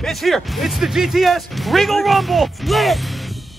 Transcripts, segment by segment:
It's here. It's the GTS Regal Rumble. Lit.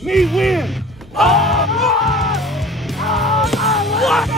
Me win. Oh, what?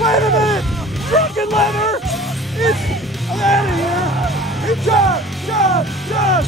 Wait a minute. Drunken leather. It's out of here. It's John. John. John.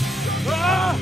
Ah,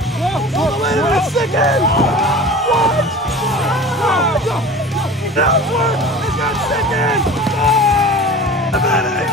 oh, wait a minute. Second. What? Ellsworth has got second. Oh, a minute.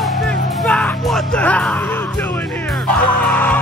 What the hell are you doing here? Ah!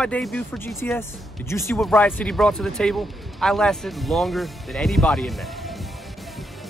My debut for GTS? Did you see what Riot City brought to the table? I lasted longer than anybody in there.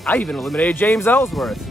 I even eliminated James Ellsworth.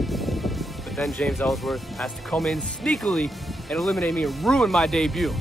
But then James Ellsworth has to come in sneakily and eliminate me and ruin my debut.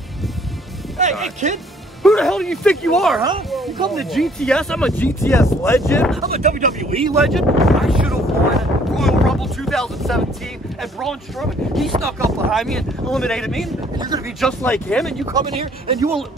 Hey, hey, kid! Who the hell do you think you are, huh? You come to GTS? I'm a GTS legend. I'm a WWE legend. I should have won Royal Rumble 2017. And Braun Strowman, he snuck up behind me and eliminated me. And you're gonna be just like him. And you come in here and you will.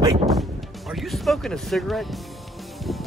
Wait, are you smoking a cigarette?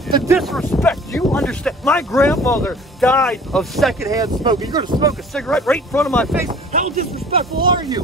The disrespect, you understand? My grandmother died of secondhand smoke. You're gonna smoke a cigarette right in front of my face? How disrespectful are you?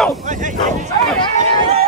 You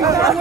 know what?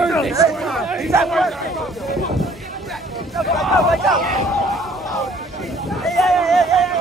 No! No! Hey, hey, hey.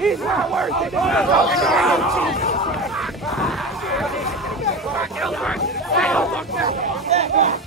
He's not worth it.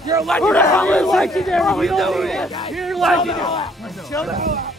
You're a legendary. Who the hell is legendary? What are we doing? You're legendary.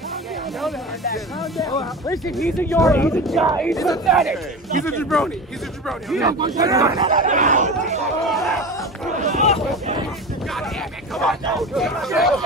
Listen, he's a yard. He's a guy. He's pathetic. He's a jabroni. He's a jabroni.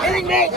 Hitting me.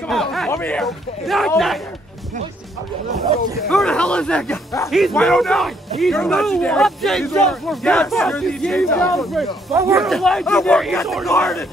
Come on. Over here. Not that. Who the hell is that guy? He's Why don't know? He's You're legendary. I'm James He's Ellsworth. Yes, you're the James Ellsworth. I work I work at the garden.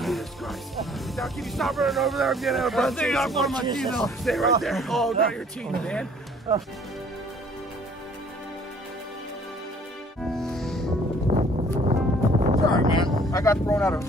Jesus Christ. Now, can you stop running over there? I'm getting out of breath. Stay on one of my. Stay right there. Oh, got your team, man. Sorry, man. I got thrown out of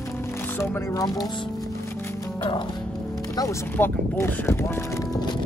so many rumbles. Ugh. But that was some fucking bullshit, wasn't it?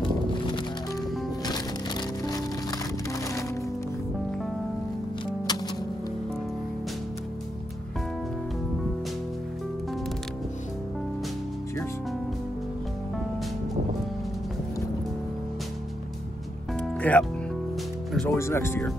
Next year.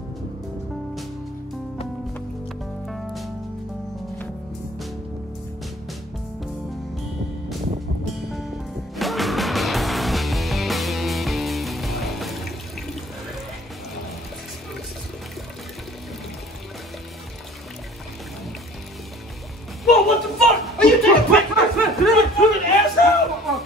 Whoa, what the fuck? Are you taking pictures?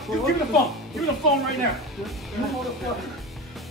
Give me the phone. Give me the phone right now. You motherfucker.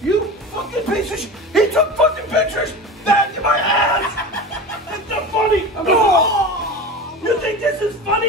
You fucking piece of shit. Took fucking pictures back to my ass. It's not funny. I'm gonna, oh. you think this is funny?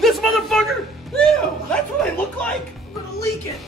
This motherfucker? Ew, that's what I look like? I'm gonna leak it.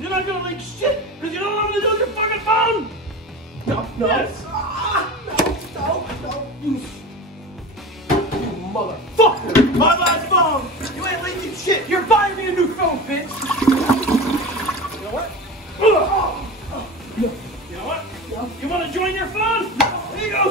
You're not gonna leak shit because you don't know what I'm gonna do with your fucking phone? No, no. Yes.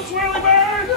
Swirly bird!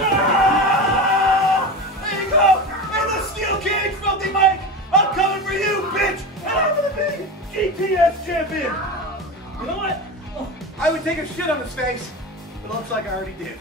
Ah! There you go! Hey, the steel cage, filthy Mike! I'm coming for you, bitch! And I'm gonna be GTS champion! You know what? I would take a shit on his face, but it looks like I already did.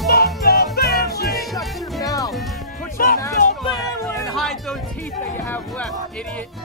Fuck the family! Shut your mouth. Put your Fuck and those teeth that you have left, idiot.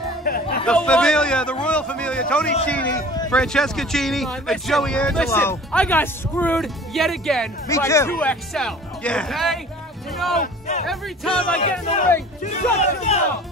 The familia, the royal familia, Tony Chini, Francesca Chini, and Listen, Joey Angelo. Listen, I got screwed yet again Me by too. 2XL. Yeah. Okay? You know, every time I get in the ring, shut your mouth.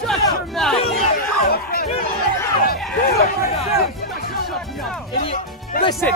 Shut your mouth. Idiot. Listen,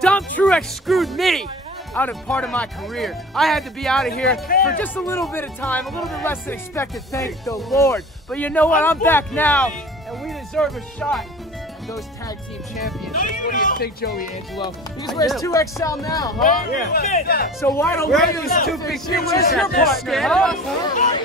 Dom Truex screwed me out of part of my career. I had to be out of here for just a little bit of time, a little bit less than expected, thank the Lord. But you know what? I'm back now, and we deserve a shot at those tag team champions. What do you think, Joey Angelo? He just wears 2XL now, huh? Yeah. So why don't Where we are these two fix big you? Where's your at this partner, huh?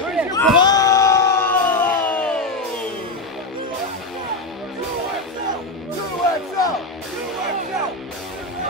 Where's your partner?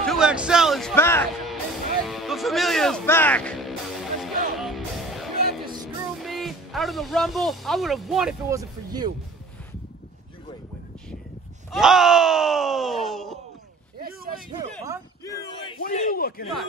Two XL is back. The Familia is back. You had to screw me out of the Rumble. I would have won if it wasn't for you. Oh! What are you looking at?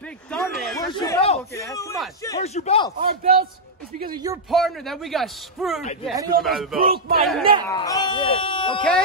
Big dumbass. Where's your belt? looking at. Come on. Where's your belt? Our belts is because of your partner that we got screwed, and he almost broke my neck. Oh! Okay?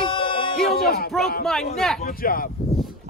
He almost broke my neck. Good job.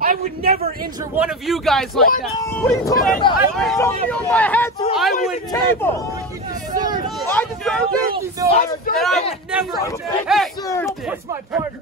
I would never injure one of you guys like that. What are you talking about? I I would jumped on my head through a I fucking would table. I deserve You it. know I that deserve I would never. Deserve Hey, don't push my partner.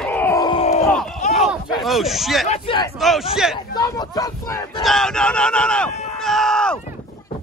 Oh, oh, oh shit! That's it. Oh shit! Double choke slam. No, no, no, no, no! No!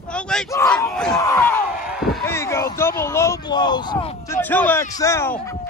Oh wait! Oh, there you go, double low blows to 2XL.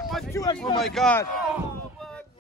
Oh my god.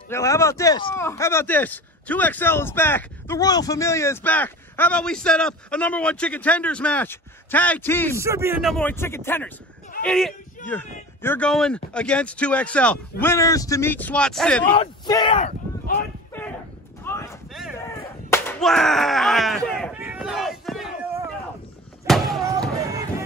Now how about this? How about this? 2XL is back. The Royal Familia is back. How about we set up a number one chicken tenders match? Tag team. Should be the number one chicken tenders. Idiot. You're, you're going against 2XL. Winners to meet SWAT City. Unfair. Unfair. Unfair. Wow!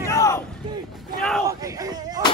No! No!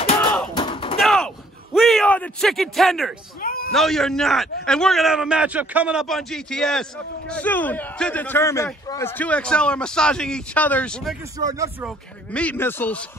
No! No! We are the chicken tenders! No, you're not. And we're going to have a matchup coming up on GTS soon to determine as 2XL are massaging each other's making sure our nuts are okay, meat missiles.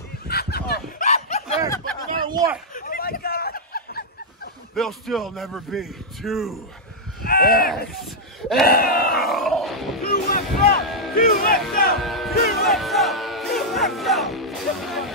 Oh, man, no matter what, oh my God. they'll still never be 2XL. 2XL! 2XL! 2XL! 2XL!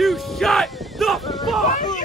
You shut the fuck, the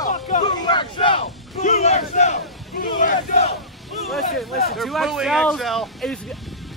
fuck up! Listen, listen, They're 2XL booing is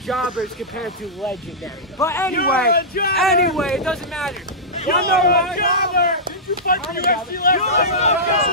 jobbers compared to legendary. But anyway, anyway, it doesn't matter. You know why? Juan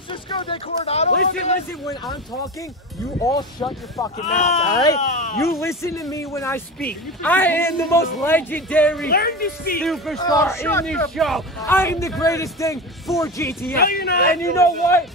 Francisco de Coronado. Listen, listen, when I'm talking, you all shut your fucking mouth, alright? You listen to me when I speak. I am the most legendary superstar in this show. I am the greatest thing for GTS. And you know what?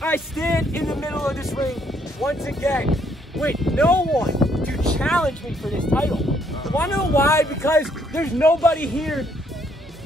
I stand in the middle of this ring once again with no one to challenge me for this title. Wanna know why? Because there's nobody here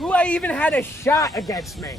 who I even had a shot against me.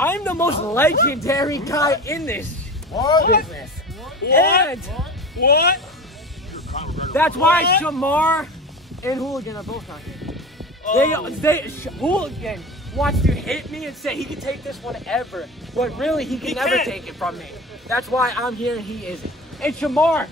I'm the most legendary guy in this business. And What? that's why Shamar and Hooligan are both not here. Oh. They, they, Hooligan wants to hit me and say he can take this one ever, but really he can He never can. take it from me. That's why I'm here and he isn't. And Shamar,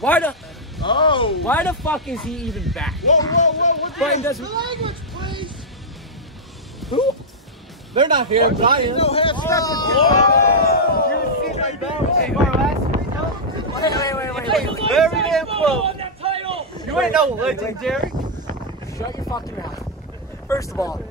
why the, Oh. why the fuck is he even back? Whoa, whoa, whoa. What's But it doesn't. Language, please. Who? They're not here, but I am. No half oh. Wait, wait, wait, wait, wait. Very damn close. You ain't no legendary. Shut your fucking mouth. First of all,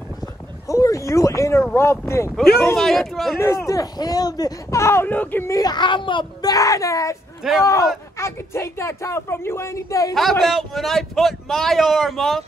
who are you interrupting? Who am I interrupting? Mr. Hilden. Oh, look at me. I'm a badass. Damn oh, right. I can take that title from you any day. How anyway. about when I put my arm up,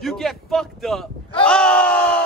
you get fucked up? Oh!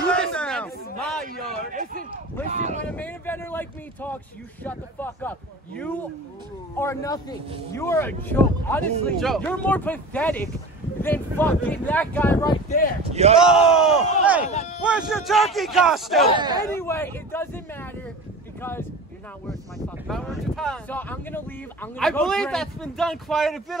Bangle, Fuck bangle, you, bangle this, down. this is my yard. Listen, listen, when a main eventer like me talks, you shut the fuck up. You are nothing. You are a joke. Honestly, Joke. you're more pathetic than fucking that guy right there. Oh! Hey, where's your turkey costume? Anyway, it doesn't matter because you're not worth my fucking Not worth your time. So I'm gonna leave. I'm gonna I go believe drink. that's been done quite a bit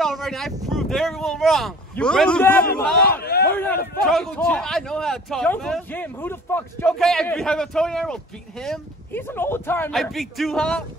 already. I've proved everyone wrong. You Ooh. proved Ooh. everyone wrong. Learn how to fucking Jungle Jim. I know how to talk, Jungle man. Jim, who the fuck's Jungle Okay, I Jim? beat, have I told you I will beat him? He's an old timer. I beat Duhop. too.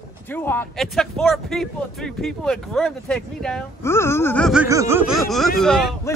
It took four people, three people at Grim to take me down. I'd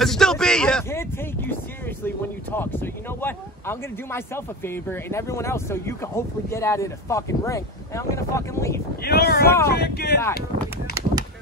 still beat you. I can't take you seriously when you talk. So you know what? I'm gonna do myself a favor and everyone else, so you can hopefully get out of the fucking ring, and I'm gonna fucking leave. You're a So, chicken. bye.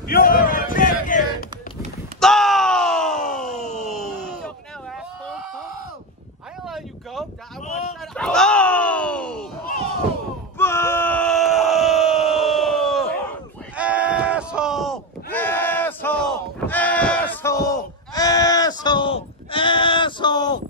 You're a chicken. Oh! Go now, asshole. I ain't letting you go. I want oh. to oh. oh! Boo! Asshole! Asshole! Asshole! Asshole! Asshole!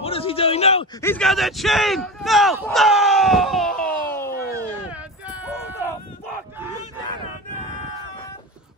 What is he doing? No! He's got that chain! No! No!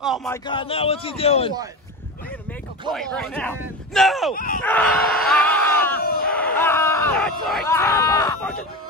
Oh my god, now what's he doing? I'm gonna make a point right now. No!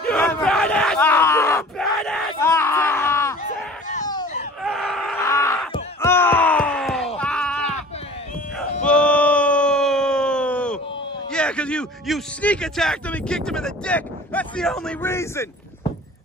You're a ah! badass! You're a ah! badass! Oh! Boo! Yeah, because you, you sneak attacked him and kicked him in the dick. That's the only reason.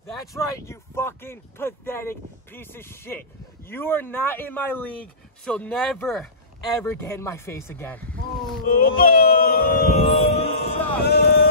That's right, you fucking pathetic piece of shit. You are not in my league, so never, ever get in my face again.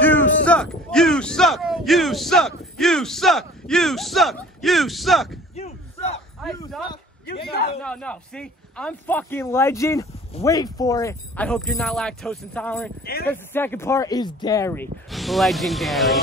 You suck! You suck! You suck! You suck! You suck! You suck! You suck! I suck? You suck! No, no, see? I'm fucking legend. Wait for it. I hope you're not lactose intolerant. Because the second part is dairy. Legendary.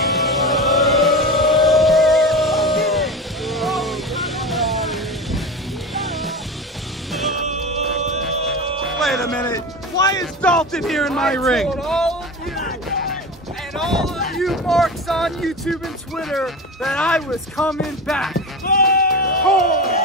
Wait a minute. Why is Dalton here in my ring? told all of you and all of you marks on YouTube and Twitter that I was coming back. Oh, oh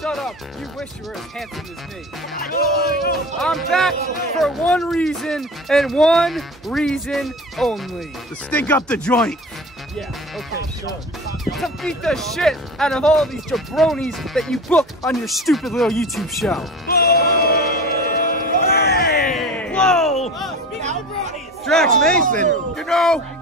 shut up. You wish you were as handsome as me. I'm back for one reason and one reason only. To stink up the joint. Yeah, okay, sure. To beat the shit out of all these jabronis that you book on your stupid little YouTube show. Whoa! Drax Mason. You know,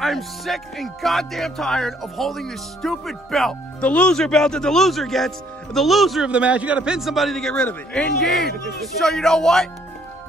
I'm sick and goddamn tired of holding this stupid belt. The loser belt that the loser gets. The loser of the match. You got to pin somebody to get rid of it. Indeed. So you know what?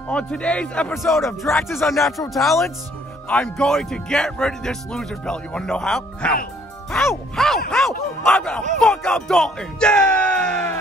On today's episode of Drax's Unnatural Talents, I'm going to get rid of this loser belt. You want to know how? How? How? How? How? I'm gonna fuck up Dalton. Yeah!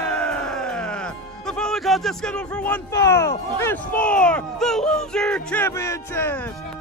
The following contest scheduled for one fall is for the loser championship.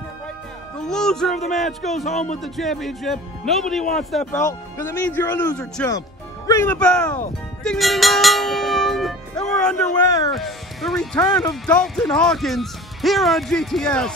The loser of the match goes home with the championship. Nobody wants that belt because it means you're a loser chump. Ring the bell. Ding ding ding. And we're underway. The return of Dalton Hawkins here on GTS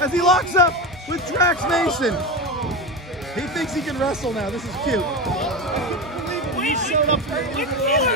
as he locks up with Drax Mason. He thinks he can wrestle now. This is cute.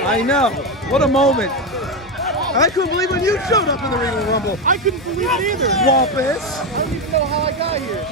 I know. What a moment. I couldn't believe when you showed up in the Ring of Rumble. I couldn't believe it either. Wampus. I don't even know how I got here.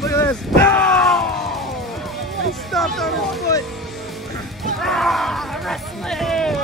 Look at this. No! He stomped on his foot. Wrestling!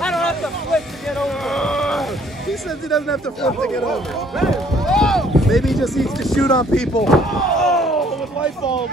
I don't have to flip to get over. He says he doesn't have to flip to get over. Maybe he just needs to shoot on people. Oh, with light bulbs.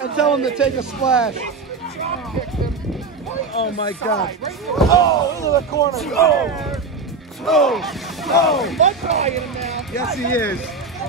And tell him to take a splash. Oh my god. Oh, into the corner. Oh, oh, oh. Yes, he is.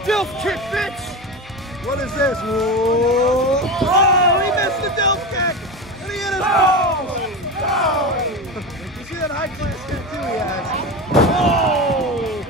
Dilf kick, bitch! What is this? Whoa. Oh, he missed the Dilf kick. And he hit his oh. You see that high class kick too he has. Oh.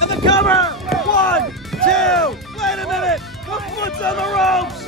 And the cover. One, two. Wait a minute. The foot's on the ropes.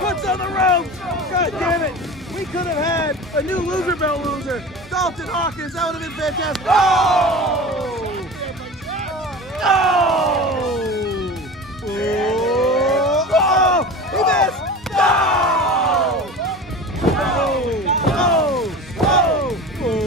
Foot's on the ropes. God damn it. We could have had a new loser belt loser. Dalton Hawkins. That would have been fantastic. Oh. Oh! Oh! Oh! He missed! No! Oh! Oh! Oh! Oh!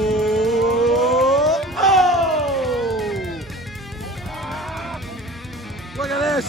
Oh! Look at this!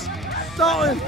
Dalton!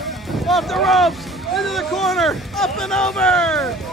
Off the ropes! Into the corner! Up and over!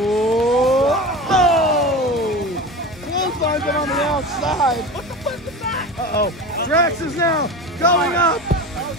Oh! Oh! Clotheslines him on the outside. What the fuck was that? Uh-oh. Drax is now going up.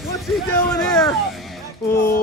What's he doing here? Oh!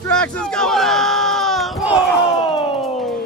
Drax is going up! Oh!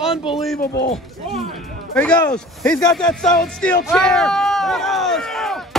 Unbelievable. Here he goes. He's got that solid steel chair. There he goes.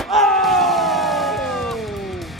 Oh!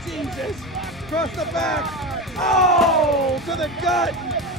Jesus. Across the back. Oh! To the gut.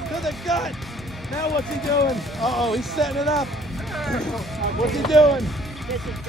To the gut. Now what's he doing? Uh-oh, he's setting it up. What's he doing?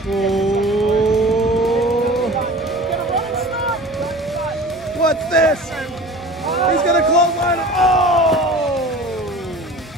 Oh! What's this? He's gonna clothesline him. Oh!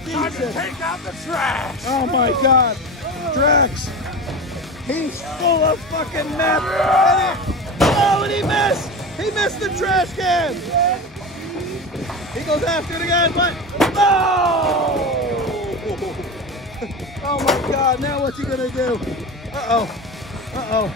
Jesus. Take out the trash. Oh my God, Drax, he's full of fucking meth. Oh, and he missed. He missed the trash can. Goes after it again, but oh! Oh my God! Now what's he gonna do? Uh oh. Uh oh.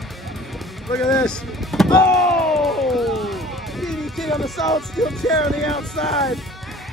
Look at this. Oh! DDT on the solid steel chair on the outside.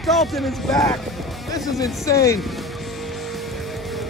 Dalton is back. This is insane.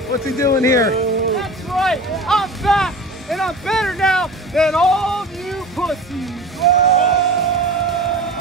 What's he doing here? That's right. I'm back, and I'm better now than all of you pussies.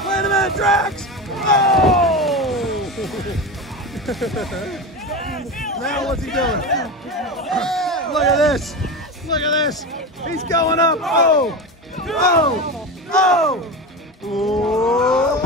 Wait a minute, Drax! Oh! now what's he doing? Look at this! Look at this! He's going up! Oh! Oh! Oh! Oh!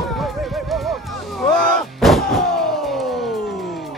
Oh! Oh!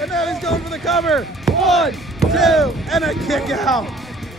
And now he's going for the cover! One, two, and a kick out!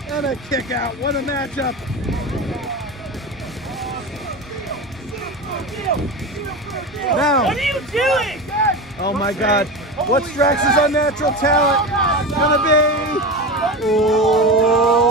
And a kick out! What a matchup! Now, What are you doing? oh my God, what's Drax's unnatural talent gonna be?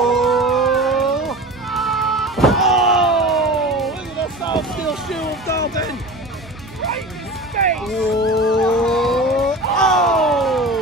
Oh! Oh! Look at that solid steel shoe of Dalton. Right in his face. Oh! Oh!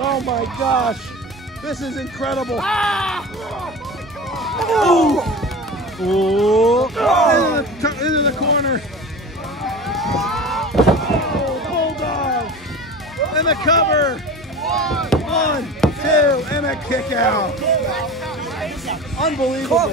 Oh my gosh, this is incredible. Oh! Cover. One, two, and a kick out. Unbelievable.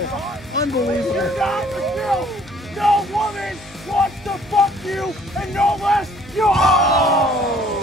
Unbelievable. Not the girl. No woman wants to fuck you, and no less you. Oh!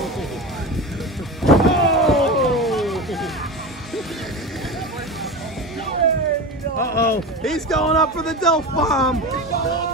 Oh, he's going up for the Delph bomb. Oh.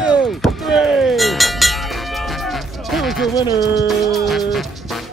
Two, three. Who's the winner?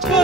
The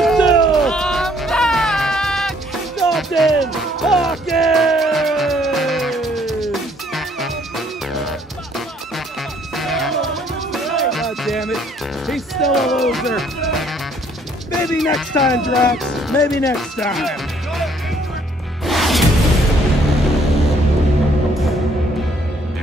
I'm back! Dalton Hawkins. God damn it. He's still a loser. Maybe next time, Drax. Maybe next time.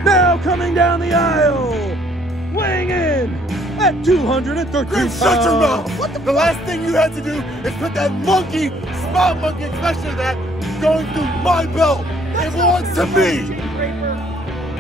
Now coming down the aisle, at 213 pounds. Shut your mouth! What the, the last thing you had to do is put that monkey, spot monkey, especially that, going through my belt. It belongs to me.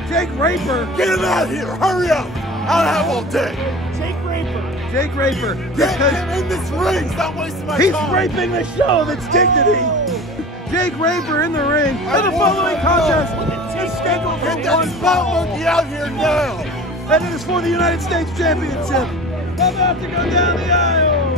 Jake Raper. Get him out of here! Hurry up! I don't have all day. Jake Raper. Jake Raper. Get him in this ring! Stop wasting my he's time. He's raping the show of its dignity. Oh. Jake Raper in the ring. And the following contest is scheduled for Get that spot monkey out here now! And it is for the United States Championship. About to go down the aisle.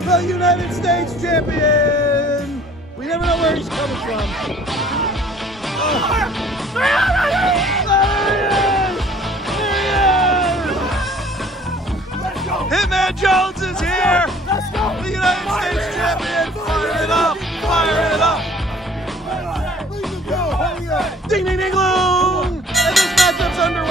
The United States Champion. We never know where he's coming from. Oh. There he is! There he is! Hitman Jones is here!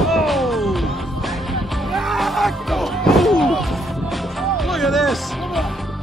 Oh! Look at this.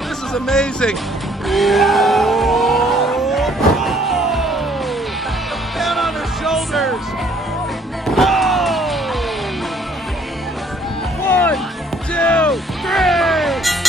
This is amazing. Down on her shoulders. Oh. One, two, three.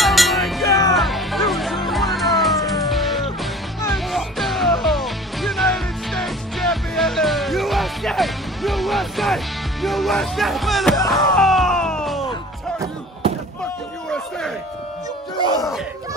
Oh my God. Who's the winner. I'm still United States champion. USA. USA. USA! Oh! Tell you, you're fucking USA!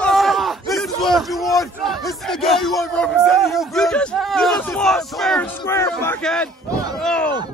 Ah, this is what you want! This is the guy you want representing you, You just, you just lost fair and square, fuckhead. Oh,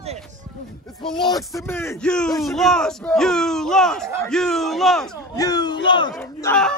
This belongs to me! You lost, you lost, you lost, you lost. No!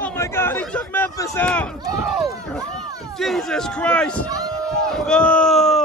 Oh my God, he took Memphis out. Jesus Christ! Oh!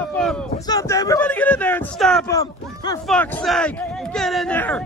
Stop him! Stop! Everybody get in there and stop him! For fuck's sake! Get in there!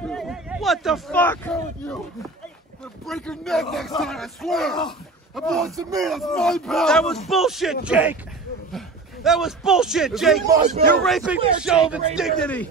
What the fuck? You. I'm gonna break your neck next time, I swear! That belongs to me, that's my belt! That was bullshit, Jake! That was bullshit, Jake! You're raping the show of its dignity!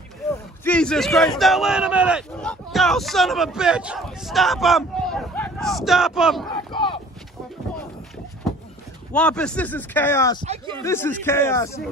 Jesus Christ! Now wait a minute! Oh, son of a bitch! Stop him! Stop him! Wampus, this is chaos! This is chaos! I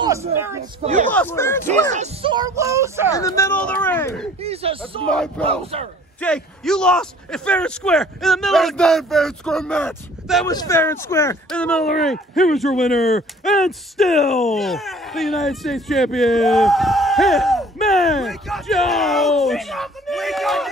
lost fair and square! You lost fair and square! He's a sore loser. In the middle of the ring! He's a my sore loser. Jake, you lost at fair and square in the middle That's of the not a fair and square match! That was fair and square in the middle of the ring. Here was your winner, and still the United States champion, Hitman Jones. We got the news! We got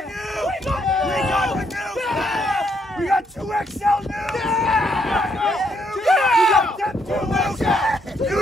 the news! We got two XL news! We got them two nukes! You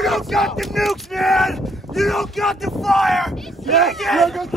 don't got the nukes, man! You don't got the fire! Take it!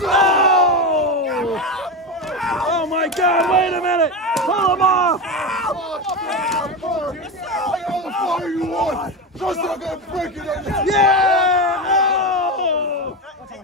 Oh! Oh my God! Wait a minute! Pull him off! I got all the fire you want! Just not gonna break it! Yeah!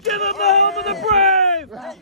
Give him the home of the!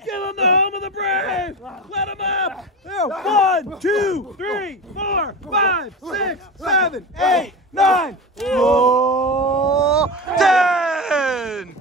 Give him the home of the brave! Let him up! One, two, three, four, five, six, seven, eight, nine, oh, ten!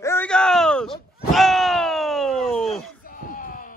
Here he goes! Oh!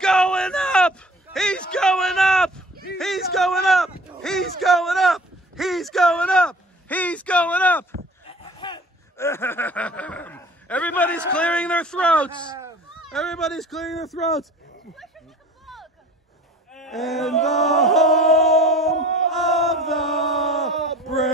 Going up! He's going up! He's going up! He's going up! He's going up! He's going up! Everybody's clearing their throats. Everybody's clearing their throats. And the home of the brave.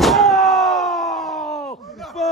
Oh! Boo!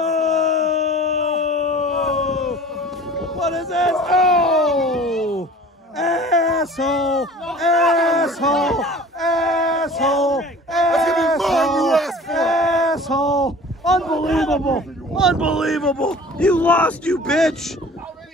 What is this? Oh! Asshole! Asshole! Asshole! That's gonna be mine, you Asshole! Asshole! Unbelievable! Unbelievable! You lost, you bitch!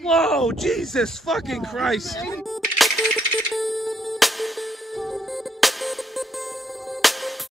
Whoa, Jesus fucking Christ!